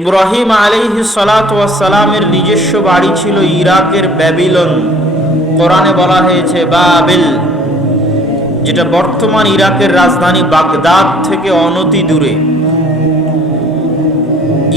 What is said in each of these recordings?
ইব্রাহিম আলিহি সালাতামের নিজস্ব বাড়ি ছিল ইরাকের ব্যাবিলন। কোরআনে বলা হয়েছে, বাবেল যেটা বর্তমান ইরাকের রাজধানী বাগদাদ থেকে অনতি দূরে।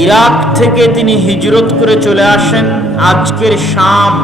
ইরাক থেকে তিনি হিজরত করে চলে আসেন আজকের শাম।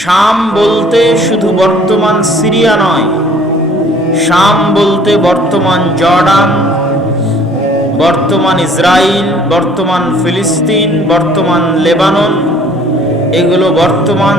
শাম বলতে শুধু বর্তমান সিরিয়া নয়, শাম বলতে বর্তমান জর্ডান বর্তমান ইসরায়েল বর্তমান ফিলিস্তিন, বর্তমান লেবানন, এগুলো বর্তমান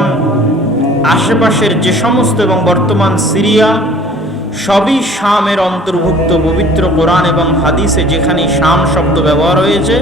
আশেপাশের যে সমস্ত এবং বর্তমান সিরিয়া, সবই শামের অন্তর্ভুক্ত পবিত্র কোরআন এবং হাদিসে যেখানে শাম শব্দ ব্যবহার হয়েছে,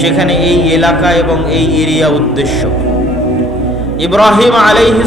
সেখানে এই এলাকা এবং এই এরিয়া উদ্দেশ্য। ইব্রাহিম আলাইহি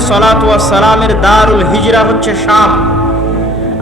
সালামের দারুল হিজরা হচ্ছে শাম।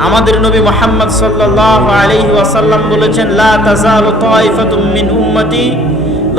আমাদের নবী মোহাম্মদ সাল্লাল্লাহু আলাইহি ওয়াসাল্লাম বলেছেন, লা তাজালু তাইফাতুম মিন উম্মতি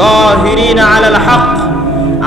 যাহিরিনা আলাল হক।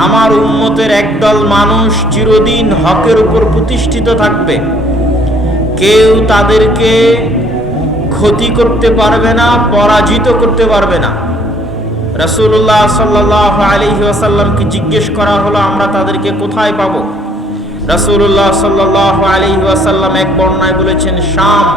আমার উম্মতের একদল মানুষ চিরদিন হকের উপর প্রতিষ্ঠিত থাকবে। কেউ তাদেরকে ক্ষতি করতে পারবে না, পরাজিত করতে পারবে না। রাসূলুল্লাহ সাল্লাল্লাহু আলাইহি ওয়াসাল্লামকে জিজ্ঞেস করা হলো, আমরা তাদেরকে কোথায় পাবো? রাসূলুল্লাহ সাল্লাল্লাহু আলাইহি ওয়াসাল্লাম এক বর্ণনায় বলেছেন, শাম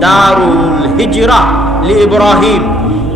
দারুল হিজরা লি ইব্রাহিম।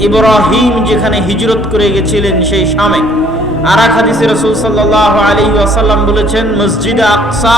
ইব্রাহিম যেখানে হিজরত করে গেছিলেন, সেই শামে। আর এক হাদিসে রাসূল সাল্লাল্লাহু আলাইহি ওয়াসাল্লাম বলেছেন, মসজিদে আকসা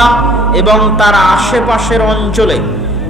এবং তার আশেপাশের অঞ্চলে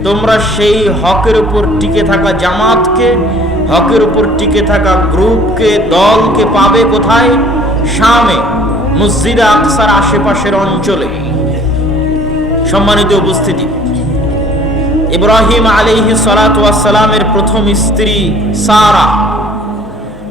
তোমরা সেই হকের উপর টিকে থাকা জামাতকে, হকের উপর টিকে থাকা গ্রুপকে, দলকে পাবে কোথায়? শামে, মসজিদে আকসার আশেপাশের অঞ্চলে। সম্মানিত উপস্থিতি। ইব্রাহিম আলিহি সালাতামের প্রথম স্ত্রী সারা,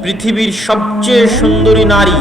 পৃথিবীর সবচেয়ে সুন্দরী নারী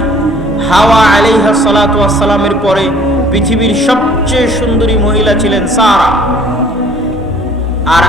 হাওয়া আলিহা সালাতামের পরে পৃথিবীর সবচেয়ে সুন্দরী মহিলা ছিলেন সারা। আর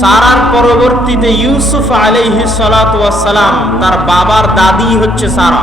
সারার পরবর্তীতে ইউসুফ আলাইহি সালাম তার বাবার দাদি হচ্ছে সারা।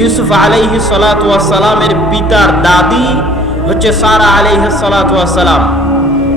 ইউসুফ আলাইহি সালামের পিতার দাদি হচ্ছে সারা আলাইহি সালাম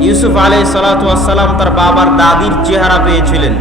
ইউসুফ আলাই সালাম তার বাবার দাদির চেহারা পেয়েছিলেন।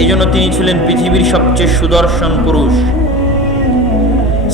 এই জন্য তিনি ছিলেন পৃথিবীর সবচেয়ে সুদর্শন পুরুষ।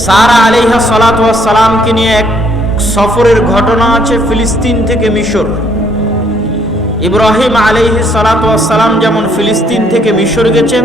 সারা আলাইহা সালাতামকে নিয়ে এক সফরের ঘটনা আছে ফিলিস্তিন থেকে মিশর। ইব্রাহিম আলাইহি সালাতাম যেমন ফিলিস্তিন থেকে মিশর গেছেন,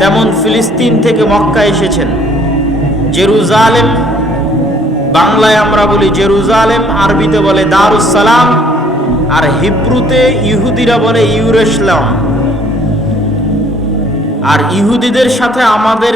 তেমন ফিলিস্তিন থেকে মক্কা এসেছেন। জেরুজালেম বাংলায় আমরা বলি জেরুজালেম, আরবিতে বলে দারুসালাম আর হিব্রুতে ইহুদিরা বলে ইউরেসলাম আর ইহুদিদের সাথে আমাদের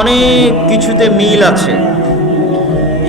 অনেক কিছুতে মিল আছে।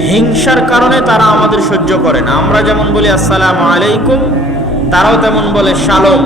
হিংসার কারণে তারা আমাদের সহ্য করে না। আমরা যেমন বলি আসসালাম আলাইকুম, তারাও তেমন বলে শালম।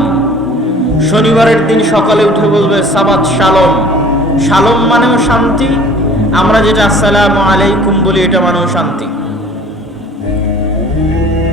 শনিবারের দিন সকালে উঠে বলবে সাবাত শালম। শালম মানেও শান্তি আমরা যেটা আসসালাম আলাইকুম বলি, এটা মানেও শান্তি।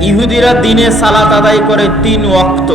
ইহুদিরা দিনে সালাত আদায় করে তিন ওয়াক্ত।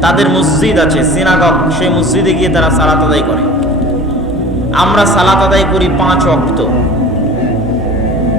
তাদের মসজিদ আছে সিনাগক সেই মসজিদে গিয়ে তারা সালাত আদায় করে। আমরা সালাত আদায় করি পাঁচ ওয়াক্ত।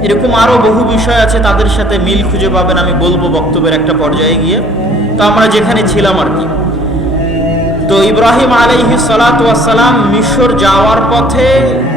এরকম আরও বহু বিষয় আছে, তাদের সাথে মিল খুঁজে পাবেন, আমি বলব বক্তব্যের একটা পর্যায়ে গিয়ে। তো আমরা যেখানে ছিলাম আর কি। তো ইব্রাহিম আলাইহি সালাম মিশর যাওয়ার পথে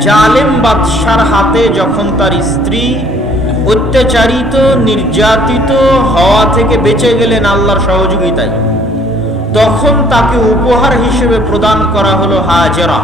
জালেম বাদশার হাতে যখন তার স্ত্রী অত্যাচারিত, নির্যাতিত হওয়া থেকে বেঁচে গেলেন আল্লাহর সহযোগিতায়, তখন তাকে উপহার হিসেবে প্রদান করা হলো হাজেরা।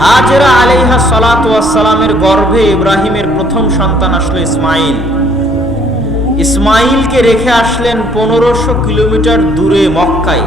হাজেরা আলাইহা সালাতামের গর্ভে ইব্রাহিমের প্রথম সন্তান আসলো ইসমাইল। ইসমাইলকে রেখে আসলেন পনেরোশো কিলোমিটার দূরে মক্কায়।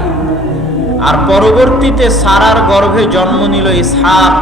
আর পরবর্তীতে সারার গর্ভে জন্ম নিল ইসহাক।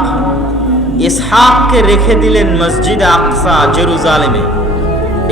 ইসহাককে রেখে দিলেন মসজিদে আকসা, জেরুজালেমে।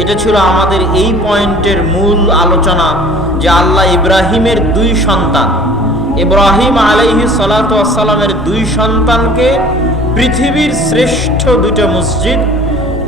এটা ছিল আমাদের এই পয়েন্টের মূল আলোচনা যে আল্লাহ ইব্রাহিমের দুই সন্তান, ইব্রাহিম আলাইহি সালাতামের দুই সন্তানকে পৃথিবীর শ্রেষ্ঠ দুইটা মসজিদ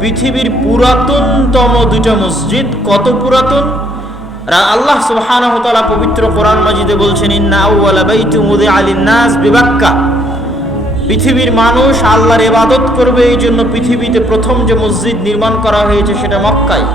পৃথিবীর পুরাতনতম দুটা মসজিদ, কত পুরাতন? আল্লাহ সুবহানাহু তাআলা পবিত্র কোরআন মাজিদে বলছেন, ইন্না আউওয়ালা বাইতু উদিআ লিন-নাস বিবাক্কা। পৃথিবীর মানুষ আল্লাহর ইবাদত করবে এই জন্য পৃথিবীতে প্রথম যে মসজিদ নির্মাণ করা হয়েছে সেটা মক্কায়।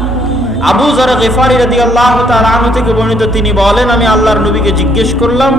আবু জারা গেফারি রাদি আল্লাহ তালু থেকে বর্ণিত, তিনি বলেন, আমি আল্লাহর নবীকে জিজ্ঞেস করলাম,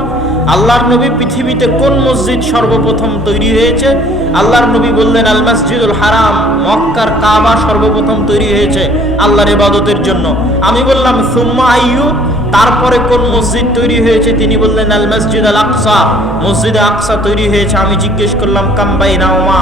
আল্লাহর নবী পৃথিবীতে কোন মসজিদ সর্বপ্রথম তৈরি হয়েছে? আল্লাহর নবী বললেন, আল মসজিদুল হারাম, মক্কার কাবা সর্বপ্রথম তৈরি হয়েছে আল্লাহর ইবাদতের জন্য। আমি বললাম, সুম্মা আইয়ু, তারপরে কোন মসজিদ তৈরি হয়েছে? তিনি বললেন, আল মসজিদ আল আকসা, মসজিদে আকসা তৈরি হয়েছে। আমি জিজ্ঞেস করলাম কাম্বাই নাওমা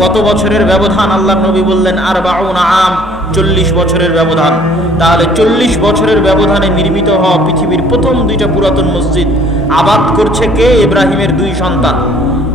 কত বছরের ব্যবধান আল্লাহ নবী বললেন আর বাউনা আম। চল্লিশ বছরের ব্যবধান। তাহলে চল্লিশ বছরের ব্যবধানে নির্মিত হওয়া পৃথিবীর প্রথম দুইটা পুরাতন মসজিদ আবাদ করছে কে? ইব্রাহিমের দুই সন্তান।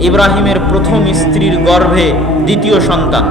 ইব্রাহিমের প্রথম স্ত্রীর গর্ভে দ্বিতীয় সন্তান।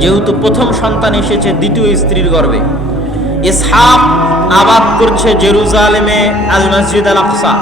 যেহেতু প্রথম সন্তান এসেছে, দ্বিতীয় স্ত্রীর গর্ভে। ইসহাক আবাদ করছে জেরুজালেমে আল মসজিদ আল আকসা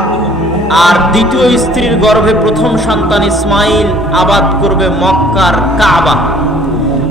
আর দ্বিতীয় স্ত্রীর গর্ভে প্রথম সন্তান ইসমাইল আবাদ করবে মক্কার কাবা।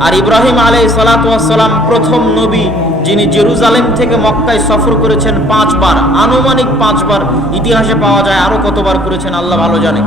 আর ইব্রাহিম আলাই সালাতাম প্রথম নবী যিনি জেরুজালেম থেকে মক্কায় সফর করেছেন পাঁচবার, আনুমানিক পাঁচবার, ইতিহাসে পাওয়া যায় আরও কতবার করেছেন আল্লাহ ভালো জানে।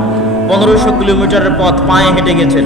পনেরোশো কিলোমিটারের পথ পায়ে হেঁটে গেছেন,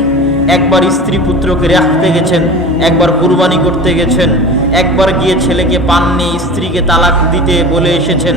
একবার স্ত্রী পুত্রকে রাখতে গেছেন, একবার কুরবানি করতে গেছেন, একবার গিয়ে ছেলেকে পাননি স্ত্রীকে তালাক দিতে বলে এসেছেন।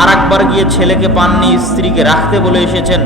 আর একবার গিয়ে ছেলেকে পাননি, স্ত্রীকে রাখতে বলে এসেছেন।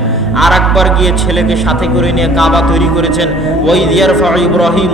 আর একবার গিয়ে ছেলেকে সাথে করে নিয়ে কাবা তৈরি করেছেন। ওই দিয়ার ইব্রাহিম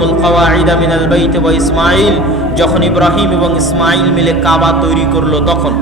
মিনাল বাইতে ওয়া ইসমাইল যখন ইব্রাহিম এবং ইসমাইল মিলে কাবা তৈরি করল তখন।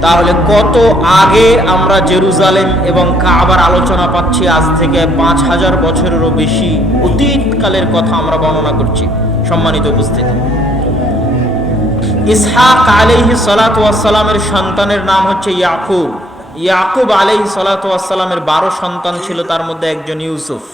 তাহলে কত আগে আমরা জেরুজালেম এবং কাবার আলোচনা পাচ্ছি, আজ থেকে পাঁচ হাজার বছরেরও বেশি অতীতকালের কথা আমরা বর্ণনা করছি। সম্মানিত উপস্থিতি। ইসহাক আলাইহি সালাতামের সন্তানের নাম হচ্ছে ইয়াকুব। ইয়াকুব আলাইহি সালাতামের বারো সন্তান ছিল, তার মধ্যে একজন ইউসুফ।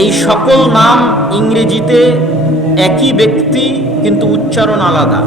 এই সকল নাম ইংরেজিতে একই ব্যক্তি, কিন্তু উচ্চারণ আলাদা।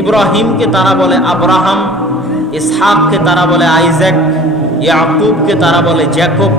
ইব্রাহিমকে তারা বলে আব্রাহাম, ইসহাককে তারা বলে আইজ্যাক, ইয়াকুবকে তারা বলে জ্যাকব,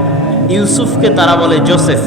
ইউসুফকে তারা বলে জোসেফ।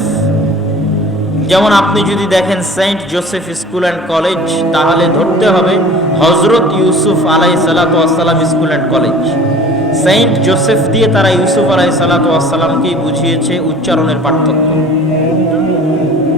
যেমন আপনি যদি দেখেন Saint Joseph school and college, তাহলে ধরতে হবে হজরত ইউসুফ আলাই সালাতাম school and college. Saint Joseph দিয়ে তারা ইউসুফ আলাই সালাতামকেই বুঝিয়েছে উচ্চারণের পার্থক্য।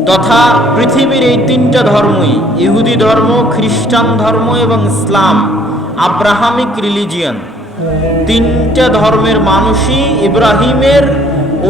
তথা পৃথিবীর এই তিনটা ধর্মই, ইহুদি ধর্ম, খ্রিস্টান ধর্ম এবং ইসলাম, আব্রাহামিক রিলিজিয়ান, তিনটা ধর্মের মানুষই ইব্রাহিমের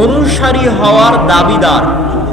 অনুসারী হওয়ার দাবিদার।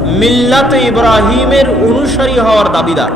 মিল্লাত ইব্রাহিমের অনুসারী হওয়ার দাবিদার।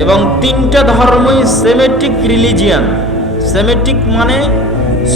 এবং তিনটা ধর্মই সেমেটিক রিলিজিয়ান। সেমেটিক মানে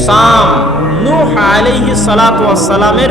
সাম, নূহ আলাইহি সালামের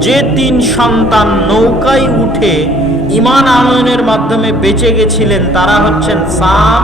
যে তিন সন্তান নৌকায় উঠে ইমান আনয়নের মাধ্যমে বেঁচে গেছিলেন, তারা হচ্ছেন সাম,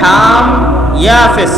হাম, ইয়াফেস।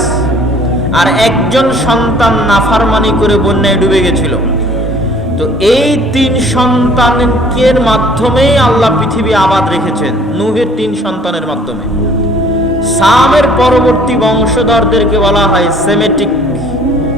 আর একজন সন্তান নাফারমানি করে বন্যায় ডুবে গেছিল। তো এই তিন সন্তানকে মাধ্যমেই আল্লাহ পৃথিবী আবাদ রেখেছেন, নুহের তিন সন্তানের মাধ্যমে। সামের পরবর্তী বংশধরদেরকে বলা হয় সেমেটিক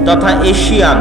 তথা এশিয়ান।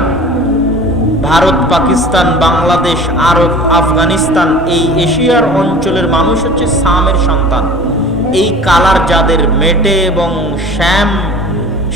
ভারত, পাকিস্তান, বাংলাদেশ, আরব, আফগানিস্তান, এই এশিয়ার অঞ্চলের মানুষ হচ্ছে সামের সন্তান। এই কালার যাদের মেটে এবং শ্যাম,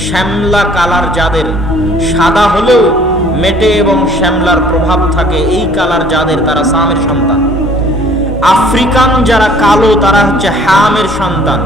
শ্যামলা কালার যাদের, সাদা হলেও মেটে এবং শ্যামলার প্রভাব থাকে এই কালার যাদের, তারা সামের সন্তান। আফ্রিকান যারা কালো, তারা হচ্ছে হ্যামের সন্তান।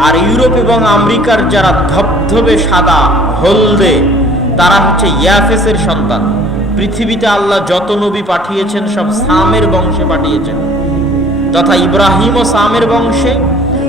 আর ইউরোপ এবং আমেরিকার যারা ধবধবে সাদা, হলদে, তারা হচ্ছে ইয়াফেসের সন্তান। পৃথিবীতে আল্লাহ যত নবী পাঠিয়েছেন, সব সামের বংশে পাঠিয়েছেন। তথা ইব্রাহিম ও সামের বংশে,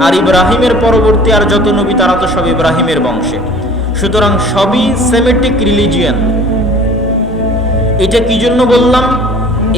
আর ইব্রাহিমের পরবর্তী আর যত নবী, তারা তো সব ইব্রাহিমের বংশে। সুতরাং সবই সেমেটিক রিলিজিয়ান। এটা কি জন্য বললাম?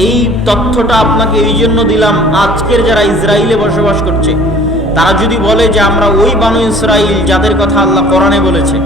এই তথ্যটা আপনাকে এই জন্য দিলাম, আজকের যারা ইসরায়েলে বসবাস করছে, তারা যদি বলে যে আমরা ওই বানু ইসরাইল যাদের কথা আল্লাহ কোরআনে বলেছে,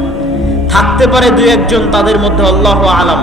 থাকতে পারে দু একজন তাদের মধ্যে আল্লাহ আলাম,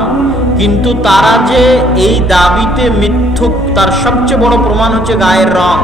কিন্তু তারা যে এই দাবিতে মিথ্যুক, তার সবচেয়ে বড় প্রমাণ হচ্ছে গায়ের রং।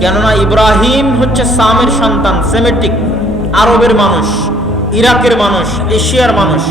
কেননা ইব্রাহিম হচ্ছে সামের সন্তান, সেমেটিক, আরবের মানুষ, ইরাকের মানুষ, এশিয়ার মানুষ।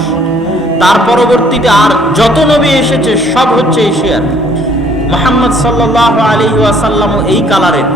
তার পরবর্তীতে আর যত নবী এসেছে, সব হচ্ছে এশিয়ার। মোহাম্মদ সাল্লাহ আলি ওয়াসাল্লামও এই কালারের,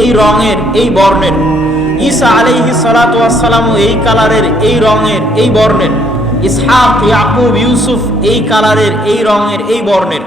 এই রঙের, এই বর্ণের। ঈসা আলিহি সালাতামও এই কালারের, এই রঙের, এই বর্ণের। ইসহাক, ইয়াকুব, ইউসুফ এই কালারের, এই রঙের, এই বর্ণের।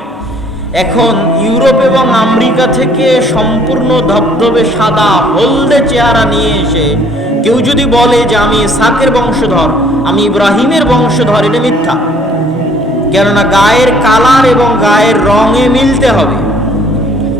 এখন ইউরোপ এবং আমেরিকা থেকে সম্পূর্ণ ধবধবে সাদা হলদে চেহারা নিয়ে এসে কেউ যদি বলে যে আমি সাকের বংশধর, আমি ইব্রাহিমের বংশধর, এটা মিথ্যা। কেননা গায়ের কালার এবং গায়ের রঙে মিলতে হবে।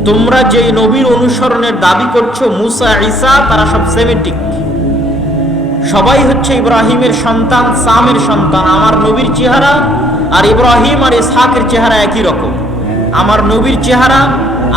তোমরা যেই নবীর অনুসরণের দাবি করছ, মুসা, ঈসা, তারা সব সেমেটিক। সবাই হচ্ছে ইব্রাহিমের সন্তান, সামের সন্তান। আমার নবীর চেহারা আর ইব্রাহিম আর ইসহাকের চেহারা একই রকম। আমার নবীর চেহারা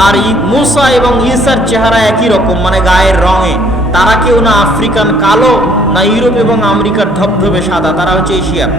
আর মুসা এবং ঈসার চেহারা একই রকম মানে গায়ের রঙে। তারা কেউ না আফ্রিকান কালো, না ইউরোপ এবং আমেরিকার ধবধবে সাদা, তারা হচ্ছে এশিয়ার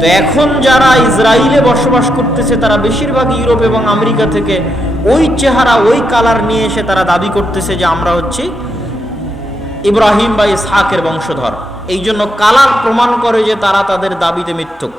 তো এখন যারা ইসরায়েলে বসবাস করতেছে, তারা বেশিরভাগ ইউরোপ এবং আমেরিকা থেকে ওই চেহারা, ওই কালার নিয়ে এসে তারা দাবি করতেছে যে আমরা হচ্ছি ইব্রাহিম বা ইসহাকের বংশধর। এই জন্য কালার প্রমাণ করে যে তারা তাদের দাবিতে মিথ্যুক।